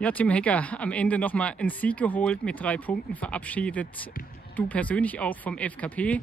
Ja, Tim Hecker, am Ende nochmal einen Sieg geholt, mit drei Punkten verabschiedet. Du persönlich auch vom FKP.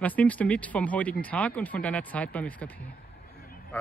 Was nimmst du mit vom heutigen Tag und von deiner Zeit beim FKP?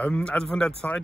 Ähm, also von der Zeit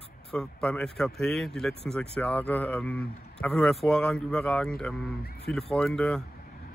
beim FKP, die letzten sechs Jahre, ähm, einfach nur hervorragend, überragend. Ähm, viele Freunde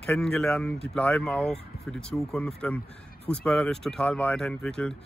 kennengelernt, die bleiben auch für die Zukunft. fußballerisch total weiterentwickelt.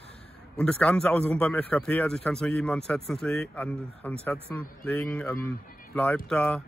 Und das Ganze außenrum beim FKP, also ich kann es nur jedem ans ans Herzen legen, bleibt da,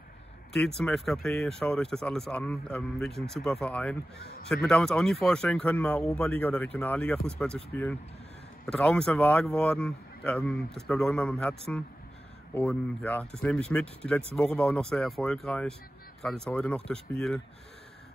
geht zum FKP, schaut euch das alles an, ähm, wirklich ein super Verein. Ich hätte mir damals auch nie vorstellen können, mal Oberliga oder Regionalliga Fußball zu spielen. Der Traum ist dann wahr geworden, ähm, das bleibt auch immer in meinem Herzen. Und ja, das nehme ich mit. Die letzte Woche war auch noch sehr erfolgreich, gerade jetzt heute noch das Spiel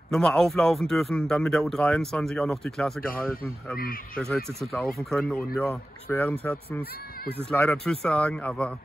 nochmal auflaufen dürfen, dann mit der U23 auch noch die Klasse gehalten. Ähm, besser es jetzt nicht laufen können und ja, schweren Herzens muss ich es leider Tschüss sagen, aber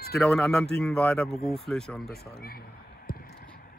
es geht auch in anderen Dingen weiter beruflich und deshalb. Ja.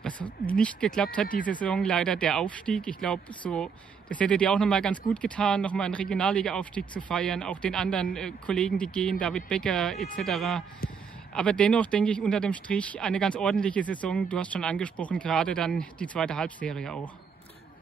Was nicht geklappt hat diese Saison, leider der Aufstieg. Ich glaube, so, das hätte dir auch nochmal ganz gut getan, nochmal einen Regionalliga-Aufstieg zu feiern, auch den anderen äh, Kollegen, die gehen, David Becker etc. Aber dennoch denke ich unter dem Strich eine ganz ordentliche Saison. Du hast schon angesprochen, gerade dann die zweite Halbserie auch.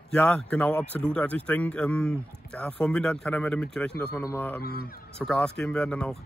Ja, genau, absolut. Also ich denke, ähm, ja, vor dem Winter hat keiner mehr damit gerechnet, dass wir nochmal ähm, so Gas geben werden, dann auch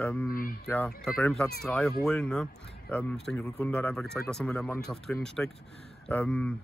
ähm, ja, Tabellenplatz 3 holen. Ne? Ähm, ich denke, die Rückrunde hat einfach gezeigt, was noch mit der Mannschaft drin steckt. Ähm,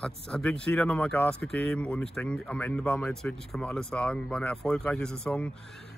hat, hat wirklich jeder nochmal Gas gegeben und ich denke, am Ende waren wir jetzt wirklich, können wir alles sagen, war eine erfolgreiche Saison.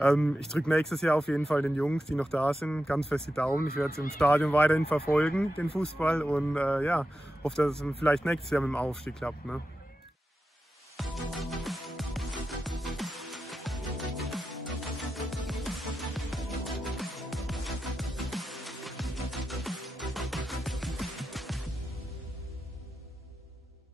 Ähm, ich drücke nächstes Jahr auf jeden Fall den Jungs, die noch da sind, ganz fest die Daumen. Ich werde es im Stadion weiterhin verfolgen, den Fußball und äh, ja, hoffe, dass es vielleicht nächstes Jahr mit dem Aufstieg klappt. Ne?